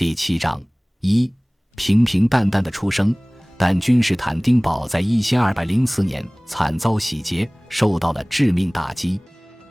第七章一平平淡淡的出生，但君士坦丁堡在一千二百零四年惨遭洗劫，受到了致命打击。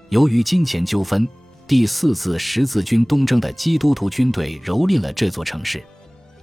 由于金钱纠纷，第四次十字军东征的基督徒军队蹂躏了这座城市。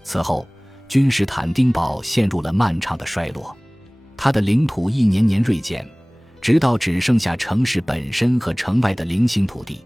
此后，君士坦丁堡陷入了漫长的衰落，它的领土一年年锐减，直到只剩下城市本身和城外的零星土地。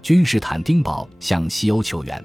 君士坦丁堡向西欧求援。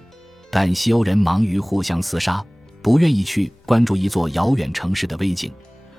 但西欧人忙于互相厮杀，不愿意去关注一座遥远城市的危境，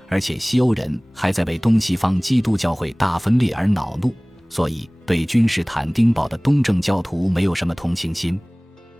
而且西欧人还在为东西方基督教会大分裂而恼怒，所以对君士坦丁堡的东正教徒没有什么同情心。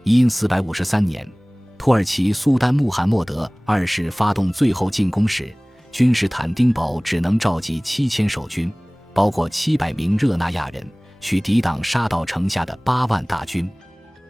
因四百五十三年，土耳其苏丹穆罕默德二世发动最后进攻时，君士坦丁堡只能召集七千守军，包括七百名热那亚人，去抵挡杀到城下的八万大军。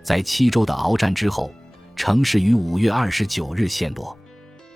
在七周的鏖战之后，城市于五月二十九日陷落。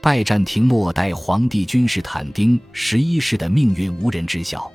拜占庭末代皇帝君士坦丁十一世的命运无人知晓，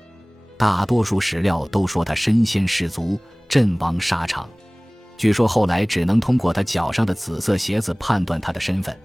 大多数史料都说他身先士卒，阵亡沙场。据说后来只能通过他脚上的紫色鞋子判断他的身份。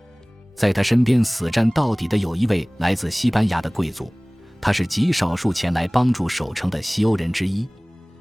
在他身边死战到底的有一位来自西班牙的贵族，他是极少数前来帮助守城的西欧人之一。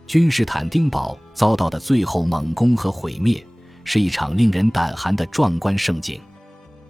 君士坦丁堡遭到的最后猛攻和毁灭，是一场令人胆寒的壮观盛景。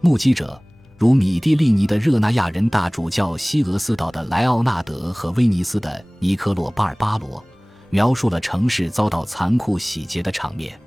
目击者如米蒂利尼的热那亚人大主教西俄斯岛的莱奥纳德和威尼斯的尼科洛巴尔巴罗，描述了城市遭到残酷洗劫的场面：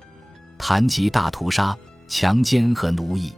谈及大屠杀、强奸和奴役，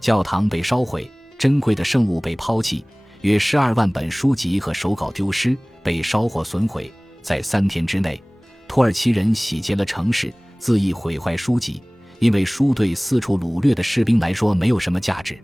教堂被烧毁，珍贵的圣物被抛弃，约十二万本书籍和手稿丢失，被烧或损毁。在三天之内，土耳其人洗劫了城市，恣意毁坏书籍，因为书对四处掳掠的士兵来说没有什么价值。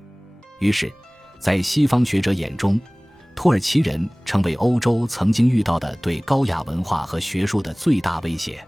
于是，在西方学者眼中，土耳其人成为欧洲曾经遇到的对高雅文化和学术的最大威胁。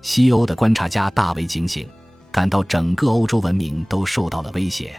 西欧的观察家大为警醒，感到整个欧洲文明都受到了威胁。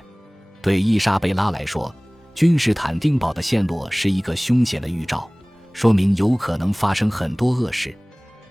对伊莎贝拉来说，君士坦丁堡的陷落是一个凶险的预兆。说明有可能发生很多恶事。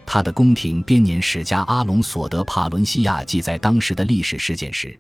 他的宫廷编年史家阿隆索德帕伦西亚记载当时的历史事件时，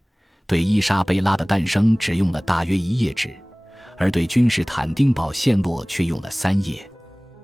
对伊莎贝拉的诞生只用了大约一页纸，而对君士坦丁堡陷落却用了三页。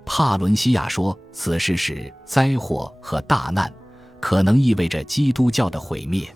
帕伦西亚说，此事是灾祸和大难，可能意味着基督教的毁灭。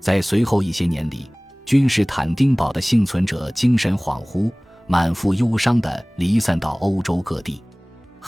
在随后一些年里，君士坦丁堡的幸存者精神恍惚，满腹忧伤地离散到欧洲各地。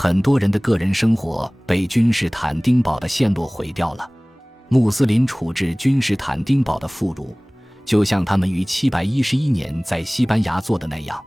很多人的个人生活被君士坦丁堡的陷落毁掉了。穆斯林处置君士坦丁堡的妇孺，就像他们于七百一十一年在西班牙做的那样。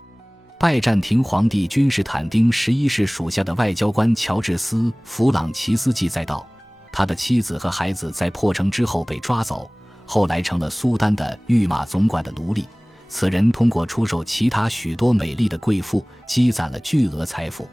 拜占庭皇帝君士坦丁十一世属下的外交官乔治斯·弗朗齐斯记载道，他的妻子和孩子在破城之后被抓走，后来成了苏丹的御马总管的奴隶。此人通过出售其他许多美丽的贵妇，积攒了巨额财富。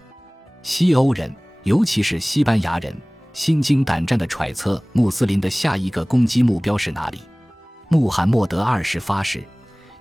西欧人，尤其是西班牙人，心惊胆战地揣测穆斯林的下一个攻击目标是哪里。穆罕默德二世发誓，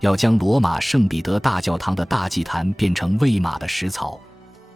要将罗马圣彼得大教堂的大祭坛变成喂马的食槽。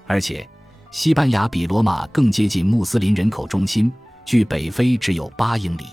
而且，西班牙比罗马更接近穆斯林人口中心，距北非只有八英里。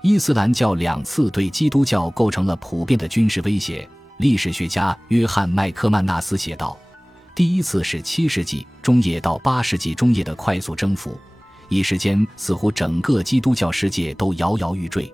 伊斯兰教两次对基督教构成了普遍的军事威胁。历史学家约翰麦克曼纳斯写道。第一次是七世纪中叶到八世纪中叶的快速征服，一时间似乎整个基督教世界都摇摇欲坠。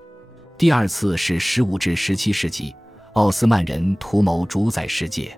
第二次是十五至十七世纪，奥斯曼人图谋主宰世界。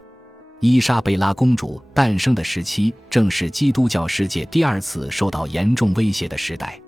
伊莎贝拉公主诞生的时期，正是基督教世界第二次受到严重威胁的时代。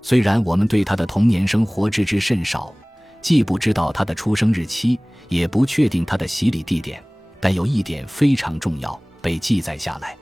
虽然我们对她的童年生活知之甚少，既不知道她的出生日期，也不确定她的洗礼地点，但有一点非常重要。被记载下来，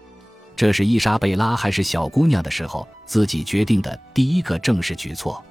这是伊莎贝拉还是小姑娘的时候自己决定的第一个正式举措。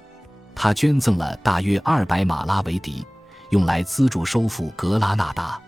她捐赠了大约二百马拉维迪，用来资助收复格拉纳达，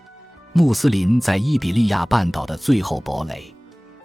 穆斯林在伊比利亚半岛的最后堡垒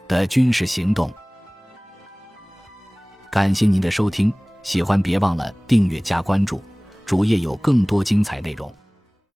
的军事行动。感谢您的收听，喜欢别忘了订阅加关注，主页有更多精彩内容。